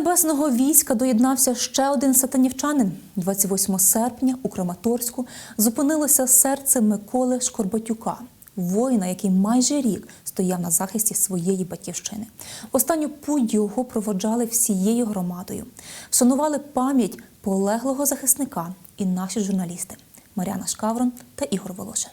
небесного війська доєднався ще один сатанівчанин. 28 серпня у Краматорську зупинилося серце Миколи Шкорбатюка, воїна, який майже рік стояв на захисті своєї батьківщини. Останню путь його проводжали всією громадою, вшанували пам'ять полеглого захисника і наші журналісти Мар'яна Шкаврон та Ігор Волошин.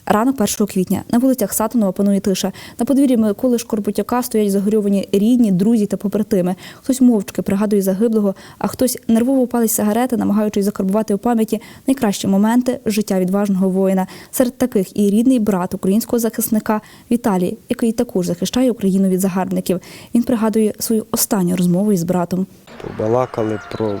Ранок 1 квітня на вулицях Сатанова панує тиша. На подвір'ї Миколи Шкорбутяка стоять загорьовані рідні, друзі та побратими. Хтось мовчки пригадує загиблого, а хтось нервово палить сигарети, намагаючись закарбувати у пам'яті найкращі моменти життя відважного воїна. Серед таких і рідний брат українського захисника Віталій, який також захищає Україну від загарбників. Він пригадує свою останню розмову із братом. Побалакали про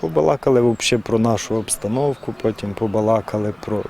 побалакали взагалі про нашу обстановку, потім побалакали про,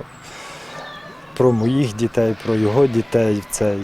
про моїх дітей, про його дітей. Цей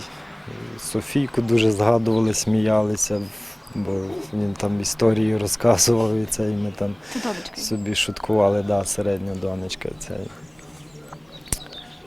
Софійку дуже згадували, сміялися, бо він там історії розказував і це, і ми там собі шуткували, да, середня донечка. Цей.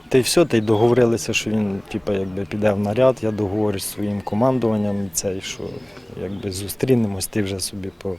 Та й все, та й договорилися, що він типу, якби піде в наряд, я договорюсь зі своїм командуванням, цей, що якби зустрінемось, ти вже собі по,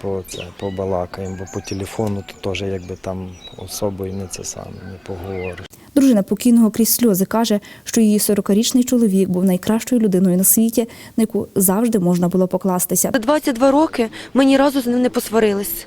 по, це, побалакаємо, бо по телефону то теж якби там особою не це саме, не поговориш. Дружина покійного крізь сльози каже, що її 40-річний чоловік був найкращою людиною на світі, на яку завжди можна було покластися. За 22 роки ми ні разу з ним не посварились.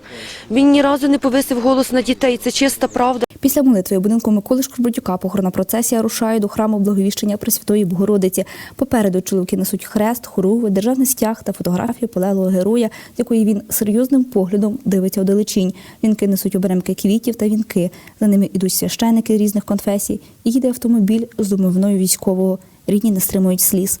Він ні разу не повисив голос на дітей. Це чиста правда. Після молитви у будинку Миколи Шкурбатюка похорона процесія рушає до храму Благовіщення Пресвятої Богородиці. Попереду чоловіки несуть хрест, хоругви, державний стяг та фотографію полеглого героя, з якої він серйозним поглядом дивиться одалечінь. Вінки несуть оберемки квітів та вінки. За ними ідуть священики різних конфесій. І їде автомобіль з домовиною військового. Рідні не стримують сліз.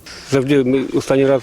Завжди ми останній раз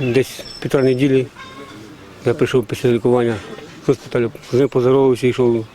десь півтора неділі я прийшов після лікування з госпіталю, з ним поздоровався йшов.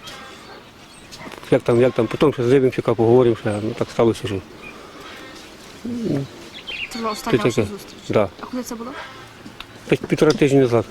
Як там, як там, потім ще зайдемо, поговоримо, ще, ну так сталося, що Це була остання ваша зустріч. да. А коли це було? Півтора тижні назад.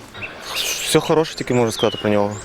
Все хороше, тільки можу сказати про нього.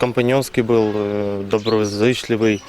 Компаньонський був, е, доброзичливий.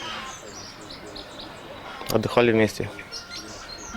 Отдихали вместе.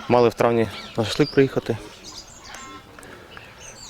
Мали в травні на шашлик приїхати.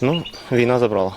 Ну, війна забрала.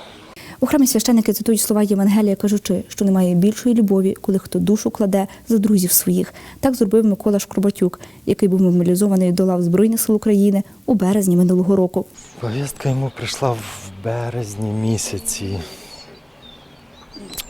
У храмі священники цитують слова Євангелія, кажучи, що немає більшої любові, коли хто душу кладе за друзів своїх. Так зробив Микола Шкурбатюк, який був мобілізований до лав Збройних сил України у березні минулого року. Повістка йому прийшла в березні місяці.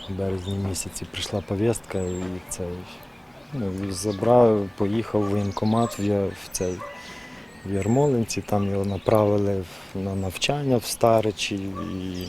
В березні місяці прийшла повістка і цей, ну, забрав, поїхав в воєнкомат в, в цей в Ярмолинці, там його направили на навчання в Старичі і,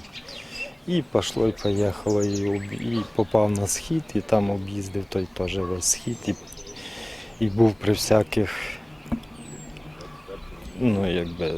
і пішло, і поїхало, і, і попав на схід, і там об'їздив той теж весь схід і, і був при всяких, ну якби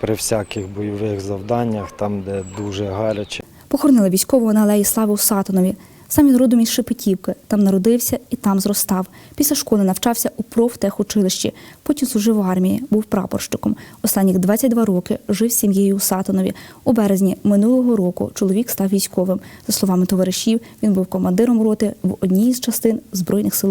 при всяких бойових завданнях, там, де дуже гаряче. Похоронили військового на алеї Слави у Сатанові. Сам він родом із Шепетівки, там народився і там зростав. Після школи навчався у профтехучилищі, потім служив в армії, був прапорщиком. Останніх 22 роки жив з сім'єю у Сатанові. У березні минулого року чоловік став військовим. За словами товаришів, він був командиром роти в одній із частин Збройних сил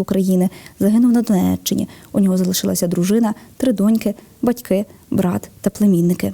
України. Загинув на Донеччині. У нього залишилася дружина, три доньки, батьки, брат та племінники.